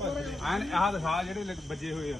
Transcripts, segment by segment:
ਐਨ ਆਹ ਦਿਖਾ ਜਿਹੜੇ ਲਿਖ- ਵੱਜੇ ਹੋਏ ਆ।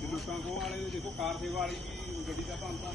ਤੇ ਲੋਕਾਂ ਕੋਲ ਵਾਲੇ ਦੇ ਦੇਖੋ ਕਾਰ ਸੇਵਾ ਵਾਲੀ ਵੀ ਗੱਡੀ ਦਾ ਭੰਤਾ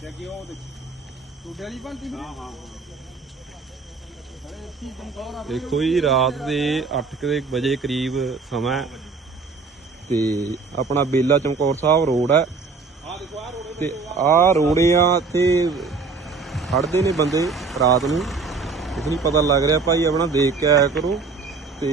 ਤੇ ਅੱਗੇ ਉਹ ਦੇਖੋ। ਟੁੱਟੇ ਵਾਲੀ ਭੰਤੀ ਹਾਂ ਹਾਂ ਦੇਖੋ ਜੀ ਰਾਤ ਦੇ 8 ਦੇ ਵਜੇ ਕਰੀਬ ਸਮਾਂ ਹੈ। ਤੇ ਆਪਣਾ ਬੇਲਾ ਚਮਕੌਰ ਸਾਹਿਬ ਰੋਡ ਹੈ। ਆਹ ਦੇਖੋ ਆਹ ਰੋੜੇ ਤੇ ਆਹ ਰੋੜਿਆਂ ਤੇ ਖੜਦੇ ਨੇ ਬੰਦੇ ਰਾਤ ਨੂੰ। ਨਹੀਂ ਪਤਾ ਲੱਗ ਰਿਹਾ ਭਾਈ ਆਪਣਾ ਦੇਖ ਕੇ ਆਇਆ ਕਰੋ। ਤੇ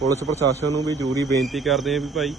ਪੁਲਿਸ ਪ੍ਰਸ਼ਾਸਨ ਨੂੰ ਵੀ ਜ਼ਰੂਰੀ ਬੇਨਤੀ ਕਰਦੇ ਆ ਵੀ ਭਾਈ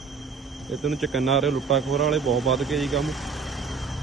ਇਹ ਤੈਨੂੰ ਚਕੰਨਾ ਰਹੇ ਲੁੱਟਾ ਖੋਰਾਂ ਵਾਲੇ ਬਹੁਤ ਵੱਧ ਗਏ ਜੀ ਕੰਮ।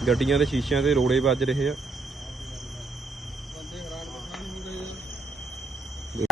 ਗੱਡੀਆਂ ਦੇ ਸ਼ੀਸ਼ਿਆਂ ਤੇ ਰੋੜੇ ਵੱਜ ਰਹੇ ਆ।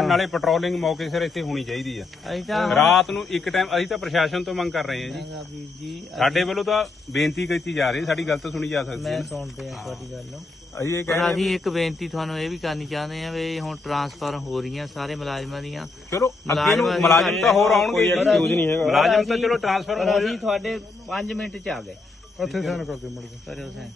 ਨਾਲੇ ਪੈਟਰੋਲਿੰਗ ਮੌਕੇ ਸਿਰ ਇੱਥੇ ਹੋਣੀ ਚਾਹੀਦੀ ਆ। ਅਸੀਂ ਤਾਂ ਰਾਤ ਨੂੰ ਇੱਕ ਟਾਈਮ ਅਸੀਂ ਤਾਂ ਪ੍ਰਸ਼ਾਸਨ ਤੋਂ ਮੰਗ ਕਰ ਰਹੇ ਹਾਂ ਜੀ। ਹੈਗਾ ਵੀਰ ਜੀ ਸਾਡੇ ਵੱਲੋਂ ਤਾਂ ਬੇਨਤੀ ਕੀਤੀ ਜਾ ਰਹੀ ਹੈ ਸਾਡੀ ਗੱਲ ਤਾਂ ਸੁਣੀ ਜਾ ਸਕਦੀ ਹੈ। ਮੈਂ ਸੁਣਦੇ ਆ ਤੁਹਾਡੀ ਗੱਲ ਨੂੰ। ਅਸੀਂ ਇਹ ਕਹਿ ਪਰ ਰਹੇ ਅਸੀਂ ਇੱਕ ਬੇਨਤੀ ਤੁਹਾਨੂੰ ਇਹ ਵੀ ਕਰਨੀ ਚਾਹੁੰਦੇ ਆ ਵੀ ਹੁਣ ਟ੍ਰਾਂਸਫਰ ਹੋ ਰਹੀਆਂ ਸਾਰੇ ਮੁਲਾਜ਼ਮਾਂ ਦੀਆਂ। ਚਲੋ ਅੱਗੇ ਨੂੰ ਮੁਲਾਜ਼ਮ ਤਾਂ ਹੋਰ ਆਉਣਗੇ ਜੀ। ਯੂਜ਼ ਨਹੀਂ ਹੈਗਾ। ਮੁਲਾਜ਼ਮ ਤਾਂ ਚਲੋ ਟ੍ਰਾਂਸਫਰ ਪਰ ਹੋ ਅਸੀਂ ਤੁਹਾਡੇ 5 ਮਿੰਟ ਚ ਆ ਗਏ। ਉੱਥੇ ਸਾਈਨ ਕਰ ਦਿਓ ਮੜ ਕਰਿਓ ਸਾਈਨ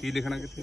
ਕੀ ਲਿਖਣਾ ਕਿੱਥੇ?